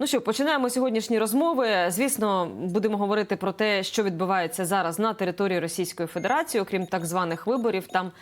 Ну що, починаємо сьогоднішні розмови. Звісно, будемо говорити про те, що відбувається зараз на території Російської Федерації, окрім так званих виборів. Там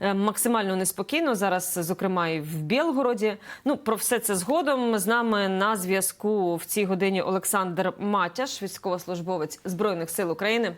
е, максимально неспокійно зараз, зокрема, і в Білгороді. Ну про все це згодом з нами на зв'язку в цій годині Олександр Матяш, військовослужбовець збройних сил України.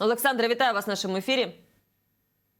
Олександре, вітаю вас в нашому ефірі.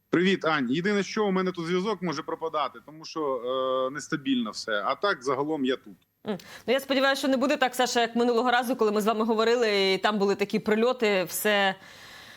Привіт, Ань. Єдине, що у мене тут зв'язок може пропадати, тому що е, нестабільно все. А так, загалом, я тут. Ну я сподіваюся, що не буде так, Саша, як минулого разу, коли ми з вами говорили, і там були такі прильоти, все.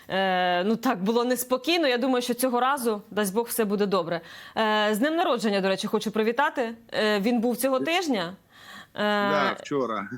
Е, ну так було неспокійно. Я думаю, що цього разу дасть Бог все буде добре. Е, з днем народження, до речі, хочу привітати. Е, він був цього тижня. Е, Да, вчора.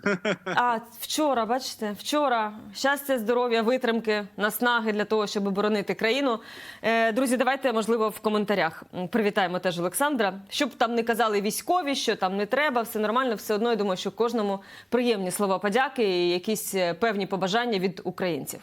а вчора, бачите, вчора щастя, здоров'я, витримки, наснаги для того, щоб боронити країну. Е, друзі, давайте можливо в коментарях привітаємо теж Олександра. Щоб там не казали військові, що там не треба, все нормально. Все одно я думаю, що кожному приємні слова подяки і якісь е, певні побажання від українців.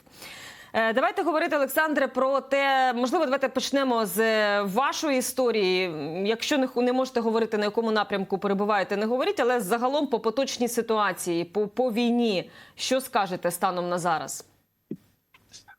Е, Давайте говорити, Олександре, про те, можливо, давайте почнемо з е, вашої історії. Якщо не, не можете говорити, на якому напрямку перебуваєте, не говоріть, але загалом по поточній ситуації, по, по війні, що скажете станом на зараз?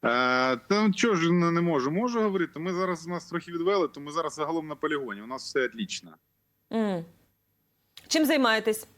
Е, та чого ж не, можу? Можу говорити. Ми зараз нас трохи відвели, то ми зараз загалом на полігоні. У нас все отлично. М. Чим займаєтесь?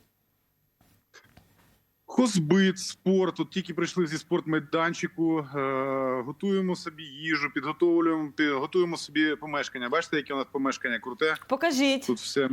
Хозбит, спорт. От тільки прийшли зі спортмайданчику, е, готуємо собі їжу, підготовлюємо, пі- готуємо собі помешкання. Бачите, яке у нас помешкання круте? Покажіть. Тут все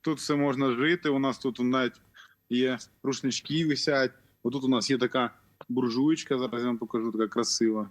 тут все можна жити. У нас тут навіть є рушнички висять. Отут у нас є така буржуєчка. Зараз я вам покажу, така красива.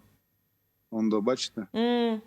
Вон бачите? М.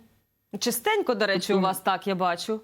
Чистенько, до речі, у вас так, я бачу.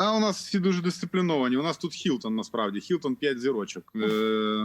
А у нас всі дуже дисципліновані. У нас тут Хілтон насправді. Хілтон 5 зірочок. Е,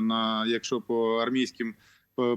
на, якщо по армійським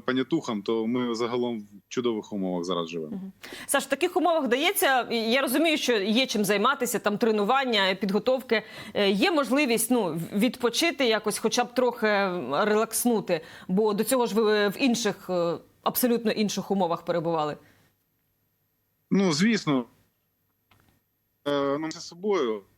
понятухам, то ми загалом в чудових умовах зараз живемо. Саш, в таких умовах дається. Я розумію, що є чим займатися, там тренування, підготовки. Е, Є можливість ну, відпочити якось, хоча б трохи релакснути, бо до цього ж ви в інших, е, абсолютно інших умовах перебували. Ну, звісно, е, ну, це собою е, в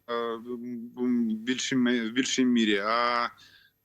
більшій, в більшій мірі, а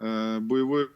е, бойовою.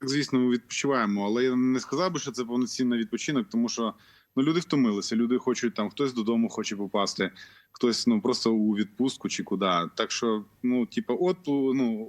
Звісно, ми відпочиваємо, але я не сказав би, що це повноцінний відпочинок, тому що ну, люди втомилися, люди хочуть там, хтось додому хоче попасти, хтось ну просто у відпустку чи куди. Так що, ну, типу, от ну,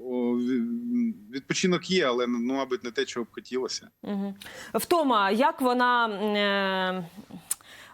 відпочинок є, але ну, мабуть, не те, чого б хотілося. Угу. Втома, як вона.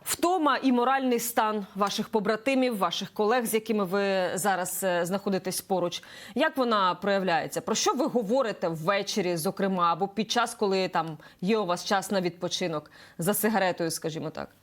Втома і моральний стан ваших побратимів, ваших колег, з якими ви зараз е, знаходитесь поруч, як вона проявляється? Про що ви говорите ввечері, зокрема, або під час, коли там є у вас час на відпочинок за сигаретою, скажімо так?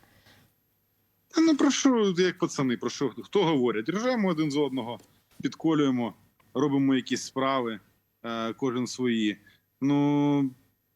Та ну про що, як пацани, про що хто говорять? Ржемо один з одного, підколюємо, робимо якісь справи, е, кожен свої. Ну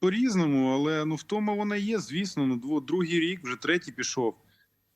по-різному, але ну втома вона є, звісно. Ну, другий рік, вже третій пішов.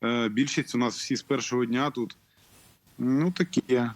Е, більшість у нас всі з першого дня тут. Ну, таке.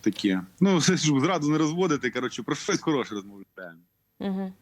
Таке. Ну, це ж зразу не розводити. Коротше, про щось хороше розмовляємо. Угу.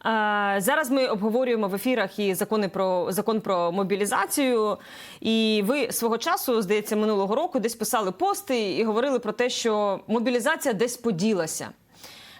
А, зараз ми обговорюємо в ефірах і закони про закон про мобілізацію. І ви свого часу, здається, минулого року десь писали пости і говорили про те, що мобілізація десь поділася.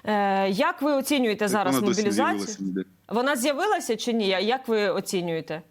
Е, як ви оцінюєте Так зараз вона досі мобілізацію? з'явилася. Вона з'явилася чи ні? Як ви оцінюєте?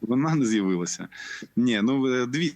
Вона не з'явилася. Ні, ну е, дві.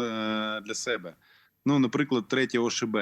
Е, Для себе. Ну, наприклад, третє ОШБ.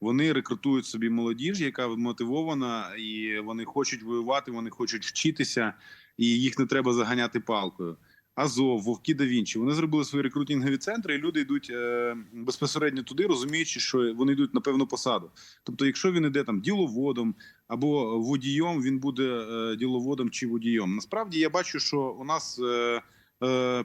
Вони рекрутують собі молодіж, яка мотивована, і вони хочуть воювати, вони хочуть вчитися, і їх не треба заганяти палкою. Азов, Вовки да Вінчі. Вони зробили свої рекрутингові центри, і люди йдуть е, безпосередньо туди, розуміючи, що вони йдуть на певну посаду. Тобто, якщо він іде там діловодом або водієм, він буде е, діловодом чи водієм. Насправді я бачу, що у нас е, е,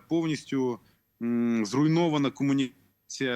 повністю е, зруйнована комунікація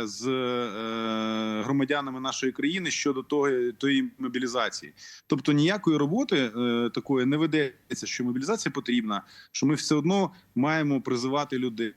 з е, громадянами нашої країни щодо того тої мобілізації. Тобто ніякої роботи е, такої не ведеться, що мобілізація потрібна, що ми все одно маємо призивати людей.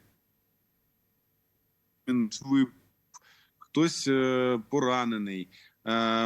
Хтось е, поранений.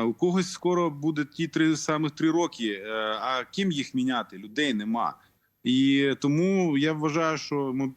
У когось скоро буде ті три самих три роки. А ким їх міняти? Людей нема. І тому я вважаю, що ну,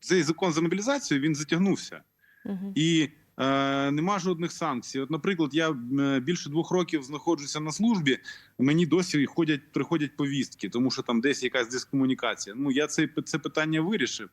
цей закон за мобілізацію він затягнувся. Мгм. І е, нема жодних санкцій. От, наприклад, я більше двох років знаходжуся на службі. Мені досі ходять приходять повістки, тому що там десь якась дискомунікація. Ну я це, це питання вирішив.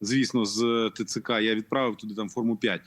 Звісно, з е, ТЦК я відправив туди там форму 5.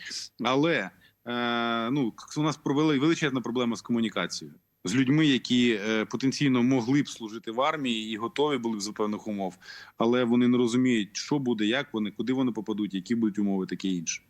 Але е, ну у нас провели величезна проблема з комунікацією. З людьми, які е, потенційно могли б служити в армії і готові були б за певних умов, але вони не розуміють, що буде, як вони, куди вони попадуть, які будуть умови, таке інше.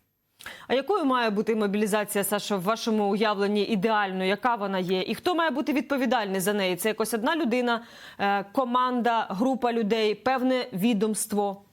А якою має бути мобілізація, Саша, в вашому уявленні ідеально? Яка вона є? І хто має бути відповідальний за неї? Це якось одна людина, е, команда, група людей, певне відомство.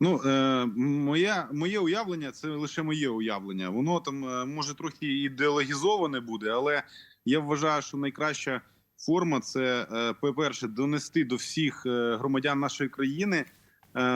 Ну, е, моє, моє уявлення це лише моє уявлення. Воно там е, може трохи ідеологізоване буде, але я вважаю, що найкраща форма це, е, по-перше, донести до всіх громадян нашої країни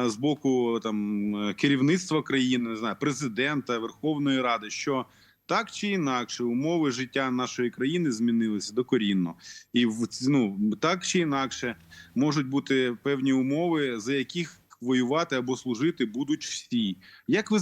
з боку там е, керівництва країни, не знаю, президента, Верховної Ради, що так чи інакше умови життя нашої країни змінилися докорінно, і ну, так чи інакше можуть бути певні умови, за яких воювати або служити будуть всі. Як ви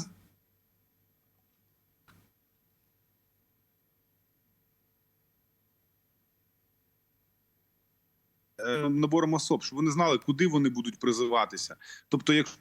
набором особ, щоб вони знали, куди вони будуть призиватися. Тобто, якщо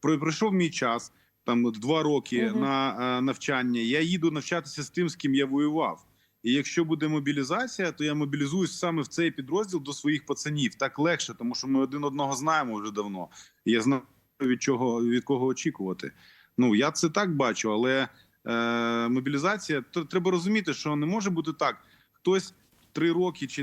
пройшов мій час, там два роки Мгм. на е, навчання, я їду навчатися з тим, з ким я воював. І якщо буде мобілізація, то я мобілізуюсь саме в цей підрозділ до своїх пацанів. Так легше, тому що ми один одного знаємо вже давно. І я знаю від чого від кого очікувати. Ну я це так бачу, але е, мобілізація то треба розуміти, що не може бути так. Хтось три роки чи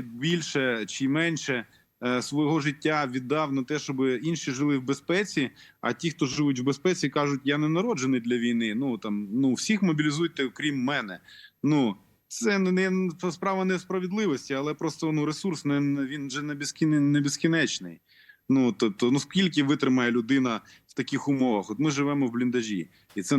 більше, чи менше е, свого життя віддав на те, щоб інші жили в безпеці. А ті, хто живуть в безпеці, кажуть: я не народжений для війни. Ну там ну всіх мобілізуйте, крім мене. Ну це не, справа несправедливості, але просто ну ресурс не він же не безкінечний. Ну тобто, ну скільки витримає людина в таких умовах? От ми живемо в бліндажі, і це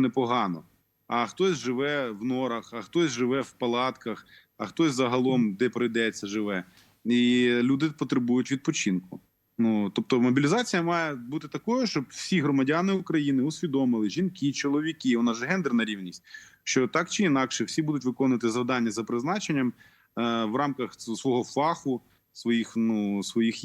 непогано. А хтось живе в норах, а хтось живе в палатках, а хтось загалом де прийдеться живе. І люди потребують відпочинку. Ну тобто, мобілізація має бути такою, щоб всі громадяни України усвідомили жінки, чоловіки, у нас же гендерна рівність, що так чи інакше всі будуть виконувати завдання за призначенням е, в рамках свого фаху, своїх ну своїх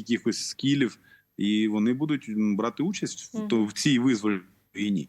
якихось скілів, і вони будуть брати участь в, то, в цій визвольній війні.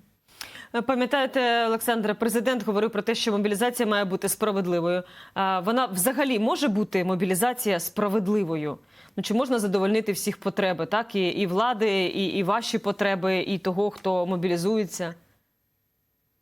Е, Пам'ятаєте, Олександре, президент говорив про те, що мобілізація має бути справедливою. Вона взагалі може бути мобілізація справедливою? Ну чи можна задовольнити всіх потреби, так і, і влади, і, і ваші потреби, і того, хто мобілізується?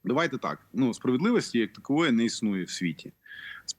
Давайте так. Ну справедливості як такової не існує в світі.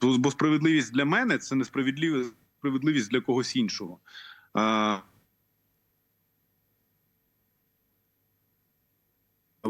Бо справедливість для мене це не справедливість, справедливість для когось іншого.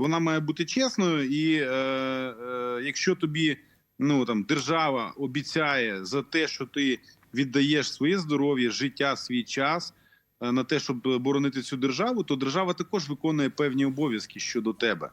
Вона має бути чесною, і е, е, якщо тобі ну там держава обіцяє за те, що ти віддаєш своє здоров'я, життя, свій час е, на те, щоб боронити цю державу, то держава також виконує певні обов'язки щодо тебе.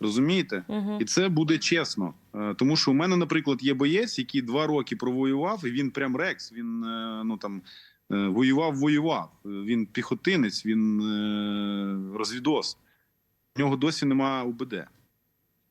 Розумієте? Угу. І це буде чесно. Е, Тому що у мене, наприклад, є боєць, який два роки провоював, і він прям рекс. Він е, ну там е, воював, воював. Він піхотинець, він розвідос. У нього досі нема УБД.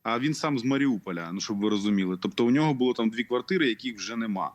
А він сам з Маріуполя, ну щоб ви розуміли. Тобто у нього було там дві квартири, яких вже нема.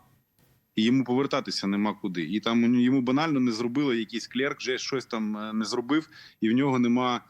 І йому повертатися нема куди. І там йому банально не зробили якийсь клерк, вже щось там е, не зробив, і в нього нема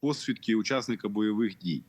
посвідки учасника бойових дій.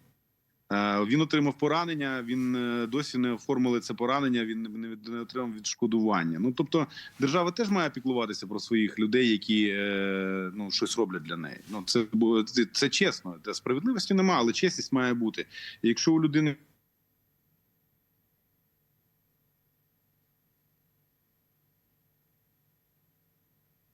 Е, Він отримав поранення. Він е, досі не оформили це поранення. Він не- отримав відшкодування. Ну тобто, держава теж має піклуватися про своїх людей, які е, ну щось роблять для неї. Ну це це, це чесно. Та справедливості немає, але чесність має бути. І якщо у людини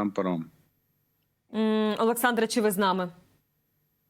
трампаром. М, Олександре, чи ви з нами?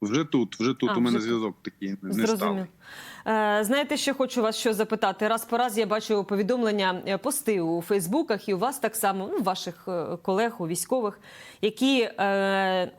Вже тут, вже тут А, у мене вже зв'язок такий не Зрозумів. став. Е, знаєте, що хочу вас що запитати? Раз по раз я бачу повідомлення, е, пости у Фейсбуках і у вас так само, ну, ваших е, колег, у військових, які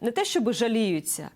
не те, щоб жаліються,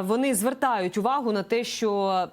вони звертають увагу на те, що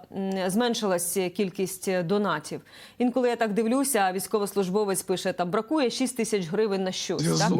зменшилась кількість донатів. Інколи я так дивлюся, військовослужбовець пише, там бракує 6 тисяч гривень на щось. Так?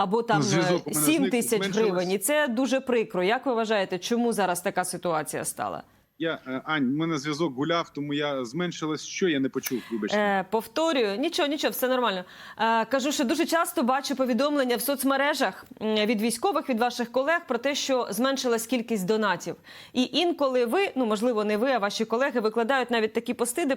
Або там Зв'язок у е, 7 тисяч гривень. І це дуже прикро. Як ви вважаєте, чому зараз така ситуація стала? Я е, Ань, у мене зв'язок гуляв, тому я зменшилась. Що я не почув? Вибачте. Е, повторюю, нічого, нічого, все нормально. Е, кажу, що дуже часто бачу повідомлення в соцмережах від військових, від ваших колег про те, що зменшилась кількість донатів. І інколи ви, ну можливо, не ви, а ваші колеги викладають навіть такі пости, де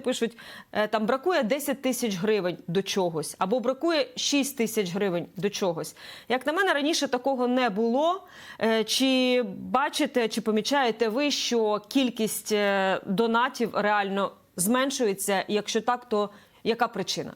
пишуть: е, там бракує 10 тисяч гривень до чогось, або бракує 6 тисяч гривень до чогось. Як на мене, раніше такого не було. Е, чи бачите, чи помічаєте ви, що кількість е, донатів реально зменшується? Якщо так, то яка причина?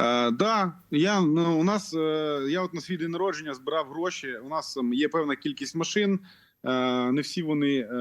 Е, да, я ну у нас е, я от на свій день народження збирав гроші. У нас ем, є певна кількість машин. Е, не всі вони е,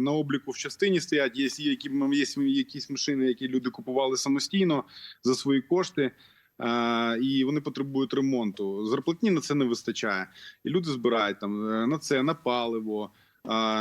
на обліку в частині стоять. Є, є, які, є якісь машини, які люди купували самостійно за свої кошти. І вони потребують ремонту. Зарплатні на це не вистачає. І люди збирають там на це, на паливо,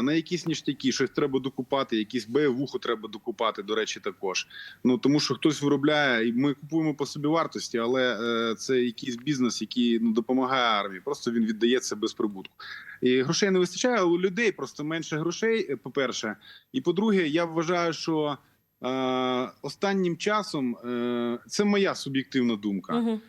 на якісь ніштяки, щось треба докупати, якісь БВуху треба докупати, до речі, також. Ну тому що хтось виробляє, і ми купуємо по собі вартості, але е, це якийсь бізнес, який ну допомагає армії. Просто він віддається без прибутку. І грошей не вистачає, але у людей просто менше грошей. е, По-перше, і по-друге, я вважаю, що е, останнім часом е, це моя суб'єктивна думка. Е,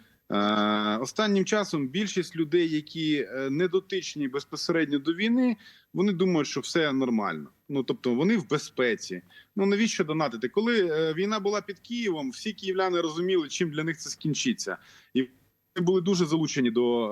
Останнім часом більшість людей, які е, не дотичні безпосередньо до війни, вони думають, що все нормально. Ну тобто вони в безпеці. Ну навіщо донатити? Коли е, війна була під Києвом, всі київляни розуміли, чим для них це скінчиться, і вони були дуже залучені до,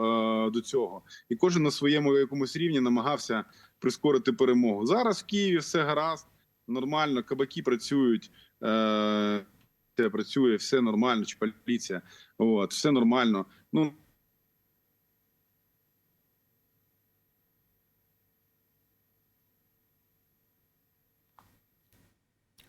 е, до цього. І кожен на своєму якомусь рівні намагався прискорити перемогу. Зараз в Києві все гаразд, нормально, кабаки працюють. Е, все працює, все нормально, чи поліція. От, все нормально. Ну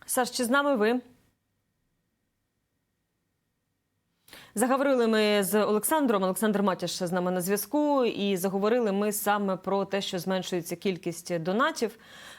Саш, чи з нами ви? Заговорили ми з Олександром. Олександр Матяш з нами на зв'язку, і заговорили ми саме про те, що зменшується кількість донатів.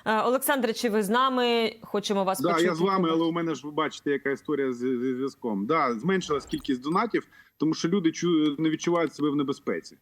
Е, Олександре, чи ви з нами? Хочемо вас да, почути. я з вами, але у мене ж ви бачите, яка історія з, зв'язком. Да, зменшилась кількість донатів, тому що люди не відчувають себе в небезпеці.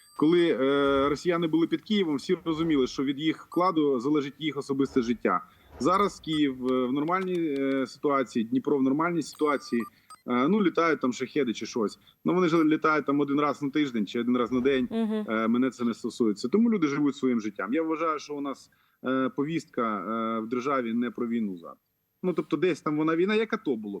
Коли е, росіяни були під Києвом, всі розуміли, що від їх вкладу залежить їх особисте життя. Зараз Київ е, в нормальній е, ситуації, Дніпро в нормальній ситуації. Е, ну літають там шахеди чи щось. Ну вони ж літають там один раз на тиждень чи один раз на день. Угу. Мене це не стосується. Тому люди живуть своїм життям. Я вважаю, що у нас е, повістка в державі не про війну зараз. Ну тобто, десь там вона війна, як АТО було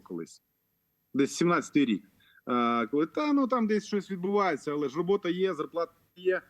колись, десь 17-й рік. Коли та ну там десь щось відбувається, але ж робота є, зарплата є.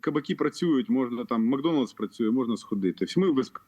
Кабаки працюють, можна там Макдональдс працює, можна сходити. Всі ми в безпеці.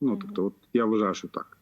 Ну тобто, от я вважаю, що так.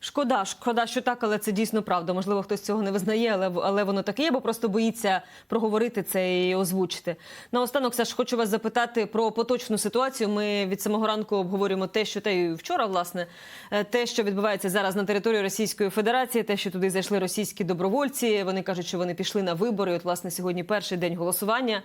Шкода, шкода, що так, але це дійсно правда. Можливо, хтось цього не визнає, але, але воно так є, бо просто боїться проговорити це і озвучити. Наостанок, Саш, хочу вас запитати про поточну ситуацію. Ми від самого ранку обговорюємо те, що те і вчора, власне, е, те, що відбувається зараз на території Російської Федерації, те, що туди зайшли російські добровольці. Вони кажуть, що вони пішли на вибори. От, власне, сьогодні перший день голосування.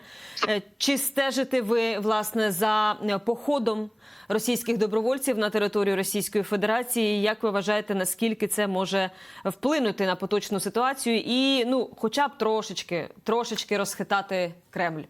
Е, Чи стежите ви власне за е, походом російських добровольців на територію Російської Федерації? Як ви вважаєте, наскільки це може вплинути на поточну ситуацію і ну, хоча б трошечки, трошечки розхитати Кремль?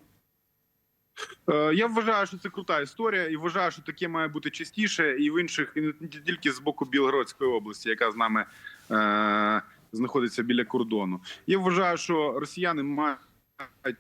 Е, Я вважаю, що це крута історія, і вважаю, що таке має бути частіше і в інших, і не тільки з боку Білгородської області, яка з нами е, знаходиться біля кордону. Я вважаю, що росіяни мають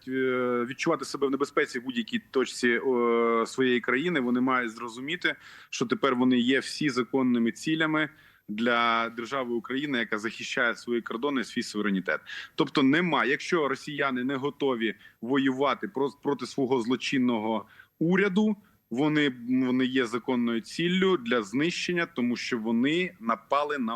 е, відчувати себе в небезпеці в будь-якій точці е, своєї країни. Вони мають зрозуміти, що тепер вони є всі законними цілями. Для держави України, яка захищає свої кордони, свій суверенітет, тобто нема, якщо росіяни не готові воювати про- проти свого злочинного уряду, вони, вони є законною ціллю для знищення, тому що вони напали на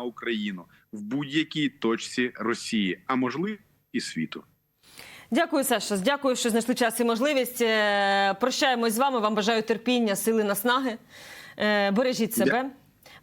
Україну в будь-якій точці Росії, а можливо і світу. Дякую, Саша. Дякую, що знайшли час і можливість. Е, Прощаємось з вами. Вам бажаю терпіння, сили, наснаги. Е, Бережіть себе.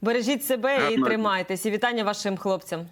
Бережіть себе і тримайтеся. вітання вашим хлопцям.